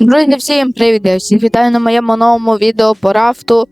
Друзі, всім привіт! Всіх вітаю на моєму новому відео по рафту.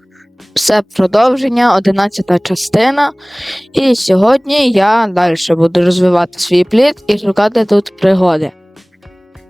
Все продовження, 11 частина. І сьогодні я далі буду розвивати свій плід і шукати тут пригоди.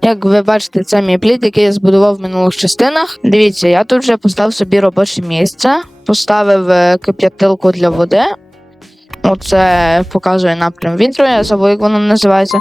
Як ви бачите, це мій плід, який я збудував в минулих частинах. Дивіться, я тут вже поставив собі робоче місце, поставив е, кип'ятилку для води. Оце показує напрям вітру, я забув, як воно називається.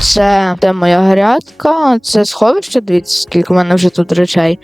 Це де моя грядка, це сховище, дивіться, скільки в мене вже тут речей.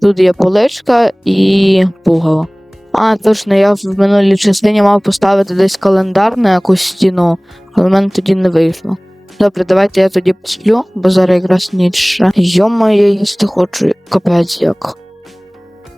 Тут є поличка і пугало. А, точно, я в минулій частині мав поставити десь календар на якусь стіну, але в мене тоді не вийшло. Добре, давайте я тоді посплю, бо зараз якраз ніч. Йома, я їсти хочу, капець як.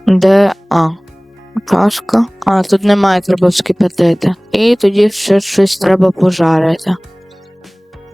Де. А. Кашка. А, тут немає, треба вскипятити. І тоді ще щось треба пожарити.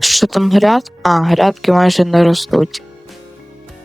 Що там гряд? А, грядки майже не ростуть.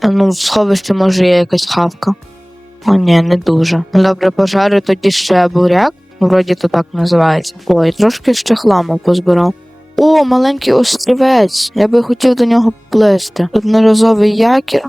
Ну, в сховищі може є якась хавка. О, ні, не дуже. Добре, пожарю тоді ще буряк. Вроді то так називається. Ой, трошки ще хламу позбирав. О, маленький острівець. Я би хотів до нього плисти. Одноразовий якір.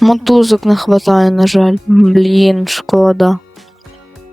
Мотузок не вистачає, на жаль. Блін, шкода.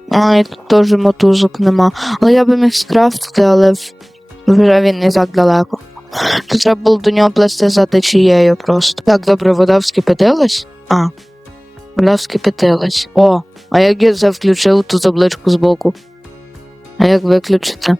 А, і тут теж мотузок нема. Але я би міг скрафтити, але вже він не так далеко. То треба було до нього плести за течією просто. Так, добре, вода вскипятилась? А. Вода вскипятилась. О, а як я це включив ту табличку збоку? А як виключити?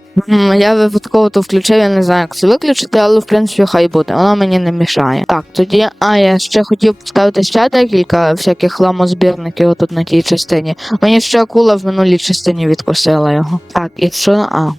Я випадково то включив, я не знаю, як це виключити, але в принципі хай буде. Вона мені не мішає. Так, тоді. А, я ще хотів поставити ще декілька всяких ламозбірників отут на тій частині. Мені ще акула в минулій частині відкусила його. Так, і що? А,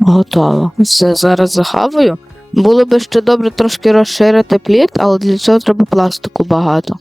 готово. Все, зараз захаваю. Було би ще добре трошки розширити плід, але для цього треба пластику багато.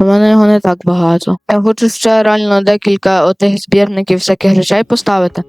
У мене його не так багато. Я хочу ще реально декілька отих збірників всяких речей поставити.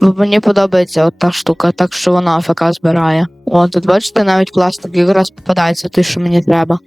Бо мені подобається от та штука, так що вона АФК збирає. О, тут бачите, навіть пластик якраз попадається той, що мені треба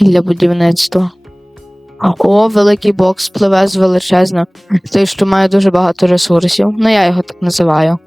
для будівництва. О, великий бокс пливе з величезно. Той, що має дуже багато ресурсів. Ну, я його так називаю.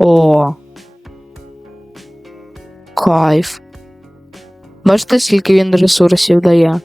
О. Кайф. Бачите, скільки він ресурсів дає?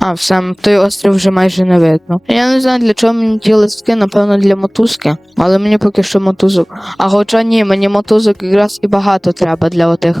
А, все, той острів вже майже не видно. Я не знаю, для чого мені ті листки, напевно, для мотузки, але мені поки що мотузок. А хоча ні, мені мотузок якраз і багато треба для отих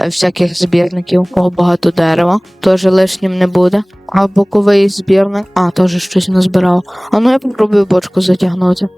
е, всяких збірників. О, багато дерева. Теж лишнім не буде. А боковий збірник. А, теж щось назбирав. А ну я попробую бочку затягнути.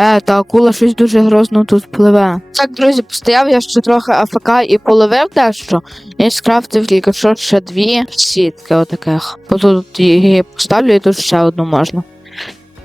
Е, та акула щось дуже грозно тут пливе. Так, друзі, постояв я ще трохи АФК і половив дещо. Я скрафтив тільки що ще дві сітки отаких. Бо тут її поставлю і тут ще одну можна.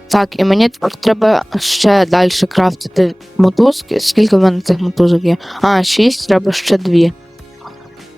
Так, і мені тепер треба ще далі крафтити мотузки. Скільки в мене цих мотузок є? А, шість, треба ще дві.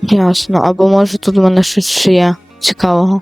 Ясно. Або може тут у мене щось ще є цікавого.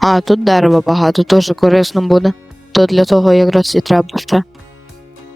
А, тут дерева багато, теж корисно буде. То для того якраз і треба ще.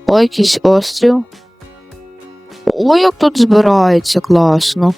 Ой, якийсь острів. Ой, як тут збирається класно.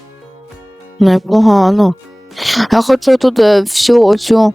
Непогано. Я хочу тут е, всю оцю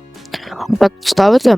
так вставити.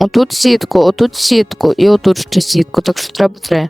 Отут сітку, отут сітку і отут ще сітку, так що треба три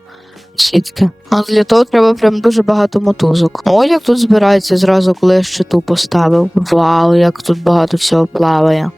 сітки. А для того треба прям дуже багато мотузок. Ой, як тут збирається зразу, коли я щиту поставив. Вау, як тут багато всього плаває.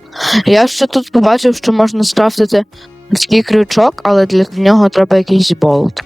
Я ще тут побачив, що можна скрафтити такий крючок, але для нього треба якийсь болт.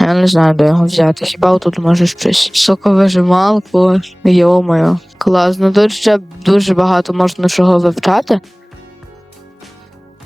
Я не знаю, де його взяти. Хіба тут може щось. Соковижималку. Йомаю. Класно. Тут ще дуже багато можна чого вивчати.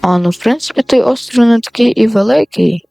А, ну, в принципі, той острів не такий і великий.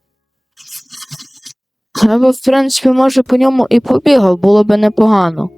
Я би, в принципі, може по ньому і побігав, було би непогано.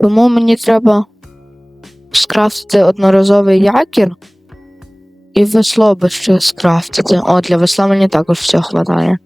Тому мені треба скрафтити одноразовий якір. І весло би ще скрафтити. О, для весла мені також все хватає.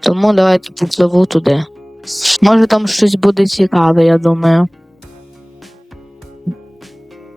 Тому давайте попливу туди. Може там щось буде цікаве, я думаю.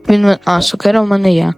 Він А, сокира в мене є.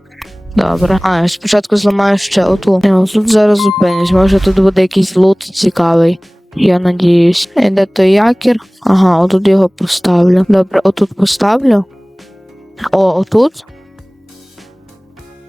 Добре. А, я спочатку зламаю ще оту. Ні, тут зараз зупинюсь. Може тут буде якийсь лут цікавий. Я надіюсь. І Де той якір? Ага, отут його поставлю. Добре, отут поставлю. О, отут.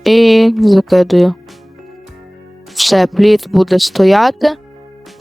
І закидую. Все, плід буде стояти.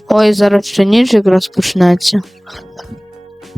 Ой, зараз ще ніч якраз почнеться.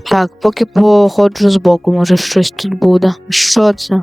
Так, поки походжу збоку, може щось тут буде. Що це?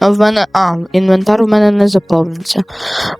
А в мене. А, інвентар в мене не заповниться.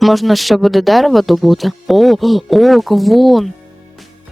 Можна ще буде дерево добути. О, о, кавун!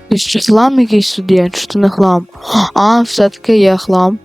І ще хлам якийсь є, чи то не хлам? А, все-таки є хлам.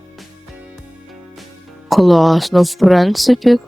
Класно, в принципі.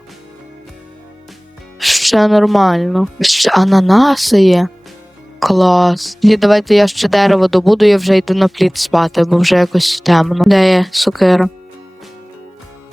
Ще нормально. Ще ананаси є. Клас. І давайте я ще дерево добуду, я вже йду на плід спати, бо вже якось темно. Де є сокира?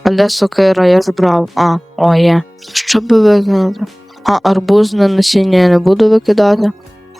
А де сокира? Я збрав. А, о, є. Що би викинути? А, арбузне насіння я не буду викидати.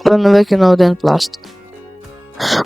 Певно, викину один пластик.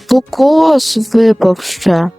Кокос випав ще.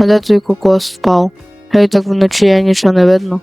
А де той кокос впав? Гей, так вночі я нічого не видно.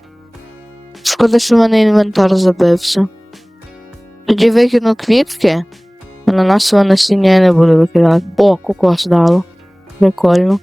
Шкода, що в мене інвентар забився. Тоді викину квітки, ананасове насіння я не буду викидати. О, кокос дало. Прикольно.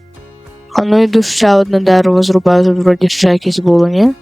А ну йду ще одне дерево зробив, тут вроді ще якесь було, ні?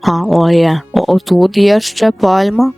А, о, є. О, отут є ще пальма.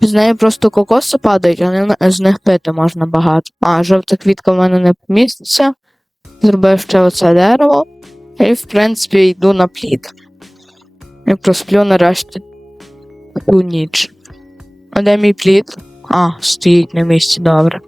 З неї просто кокоси падають, а з них пити можна багато. А, жовта квітка в мене не поміститься. Зробив ще оце дерево. І, в принципі, йду на плід. І просплю нарешті ту ніч. А де мій плід? А, стоїть на місці, добре.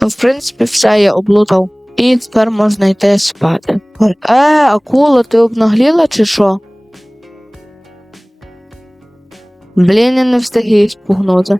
Ну, в принципі, все я облутав. І тепер можна йти спати. Е, акула, ти обнагліла чи що? Блін, я не встиг її спугнути.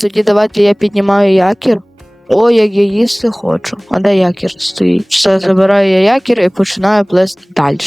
Тоді давайте я піднімаю якір. О, як я їсти хочу. А де якір стоїть? Все, забираю я якір і починаю плисти далі.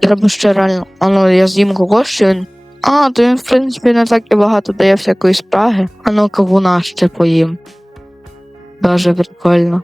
Треба ще реально. А ну я з'їм кокос, що він. А, то він, в принципі, не так і багато дає всякої спраги. А ну кавуна ще поїм. Дуже прикольно.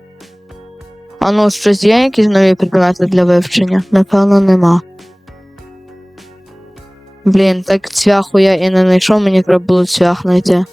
А ну, щось є якісь нові предмети для вивчення? Напевно, нема. Блін, так цвяху я і не знайшов, мені треба було цвях знайти.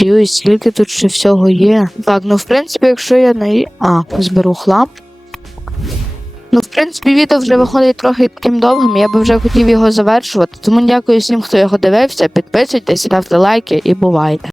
Юй, скільки тут ще всього є. Так, ну в принципі, якщо я на А, зберу хлам. Ну, в принципі, відео вже виходить трохи таким довгим, я би вже хотів його завершувати. Тому дякую всім, хто його дивився. Підписуйтесь, ставте лайки і бувайте.